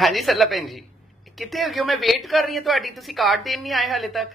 ਹਾਂਜੀ ਸੱਲਾ ਭੈਣ ਜੀ। ਕਿੱਥੇ ਹੋ ਕਿਉਂ ਮੈਂ ਵੇਟ ਕਰ ਰਹੀ ਹਾਂ ਤੁਹਾਡੀ। ਤੁਸੀਂ ਕਾਰਡ ਦੇਣ ਨਹੀਂ ਆਏ ਹਾਲੇ ਤੱਕ।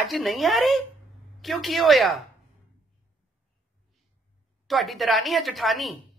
ਅੱਜ ਨਹੀਂ ਆ ਰਹੇ? ਕਿਉਂ ਕੀ ਹੋਇਆ? ਤੁਹਾਡੀ ਦਰਾਨੀ ਹੈ ਜਠਾਨੀ।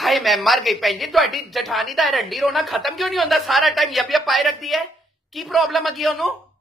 ਹਾਏ, ਮੈਂ ਮਰ ਗਈ ਭੈਣ ਜੀ। ਤੁਹਾਡੀ ਜਠਾਨੀ ਦਾ ਰੰਡੀ ਰੋਣਾ ਖਤਮ ਕਿਉਂ ਨਹੀਂ ਹੁੰਦਾ? ਸਾਰਾ ਟਾਈਮ ਯਬ ਯਬ ਪਾਏ ਰੱਖਦੀ ਹੈ ਕੀ ਪ੍ਰੋਬਲਮ ਹੈ ਕੀ ਉਹਨੂੰ?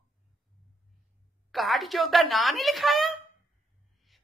ਕਾਰਡ 'ਚ ਉਹਦਾ ਨਾਂ ਨਹੀਂ ਲਿਖਾਇਆ?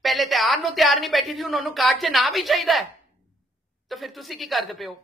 ਪਹਿਲੇ ਤੇ ਆਣ ਨੂੰ ਤਿਆਰ ਨਹੀਂ ਬੈਠੀ ਸੀ, ਹੁਣ ਉਹਨੂੰ ਕਾਰਡ 'ਚ ਨਾਂ ਵੀ ਚਾਹੀਦਾ ਹੈ। ਤਾਂ ਫਿਰ ਤੁਸੀਂ ਕੀ ਕਰਦੇ ਪਿਓ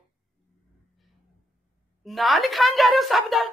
ਨਾਂ ਲਿਖਾਣ ਜਾ ਰਹੇ ਹੋ ਸਭ ਦਾ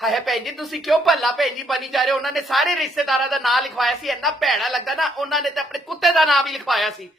ਹਾਏ ਭੈਣ ਜੀ ਤੁਸੀਂ ਕਿਉਂ ਭੱਲਾ ਭੈਣ ਜੀ ਬਣੀ ਜਾ ਰਹੇ ਹੋ ਉਹਨਾਂ ਨੇ ਸਾਰੇ ਰਿਸ਼ਤੇਦਾਰਾਂ ਦਾ ਨਾਂ ਲਿਖਵਾਇਆ ਸੀ ਇੰਨਾ ਭੈੜਾ ਲੱਗਦਾ ਨਾ ਉਹਨਾਂ ਨੇ ਤਾਂ ਆਪਣੇ ਕੁੱਤੇ ਦਾ ਨਾਂ ਵੀ ਲਿਖਵਾਇਆ ਸੀ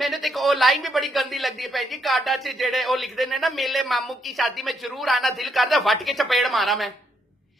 ਮੈਨੂੰ ਤੇ ਇੱਕ ਉਹ ਲਾਈਨ ਵੀ ਬੜੀ ਗੰਦੀ ਲੱਗਦੀ ਹੈ ਭੈਣ ਜੀ ਕਾਰਡਾਂ 'ਚ ਜਿਹੜੇ ਉਹ ਲਿਖਦੇ ਨੇ ਨਾ ਮੇਲੇ ਮਾਮੂ ਕੀ ਸ਼ਾਦੀ ਮੈਂ ਜ਼ਰੂਰ ਆਣਾ ਦਿਲ ਕਰਦਾ ਵੱਟ ਕੇ ਚਪੇੜ ਮਾਰਾਂ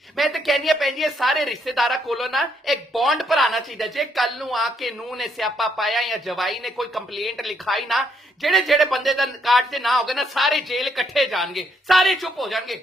ਮੈਂ ਮੈਂ ਤਾਂ ਕਹਿੰਦੀ ਆ ਭੈਣ ਜੀ ਇਹ ਸਾਰੇ ਰਿਸ਼ਤੇਦਾਰਾਂ ਕੋਲੋਂ ਨਾ ਇੱਕ ਬੌਂਡ ਭਰਾਣਾ ਚਾਹੀਦਾ ਜੇ ਕੱਲ ਨੂੰ ਆ ਕੇ ਨੂੰ ਨੇ ਸਿਆਪਾ ਪਾਇਆ ਜਾਂ ਜਵਾਈ ਨੇ ਕੋਈ ਕੰਪਲੇਂਟ ਲਿਖਾਈ ਨਾ ਜਿਹੜੇ ਜਿਹੜੇ ਬੰਦੇ ਦਾ ਕਾਰਡ ਤੇ ਨਾ ਹੋਗੇ ਨਾ ਸਾਰੇ ਜੇਲ੍ਹ ਇਕੱਠੇ ਜਾਣਗੇ ਸਾਰੇ ਚੁੱਪ ਹੋ ਜਾਣਗੇ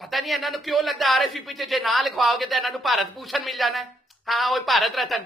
ਪਤਾ ਨਹੀਂ ਇਹਨਾਂ ਨੂੰ ਕਿਉਂ ਲੱਗਦਾ ਆਰਐਸਪੀ ਚ ਜੇ ਨਾ ਲਿਖਵਾਓਗੇ ਤਾਂ ਇਹਨਾਂ ਨੂੰ ਭਾਰਤ ਭੂਸ਼ਣ ਮਿਲ ਜਾਣਾ ਹੈ। ਹਾਂ ਉਹ ਭਾਰਤ ਰਤਨ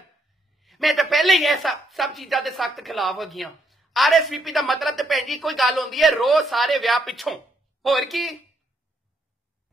ਮੈਂ ਤਾਂ ਪਹਿਲੇ ਹੀ ਇਹ ਸਭ ਸਭ ਚੀਜ਼ਾਂ ਦੇ ਸਖਤ ਖਿਲਾਫ ਹੈਗੀਆਂ ਆਰਐਸਪੀ ਦਾ ਮਤਲਬ ਤੇ ਭੈਣ ਜੀ ਕੋਈ ਗੱਲ ਹੁੰਦੀ ਹੈ ਰੋਜ਼ ਸਾਰੇ ਵਿਆਹ ਪਿੱਛੋਂ ਹੋਰ ਕੀ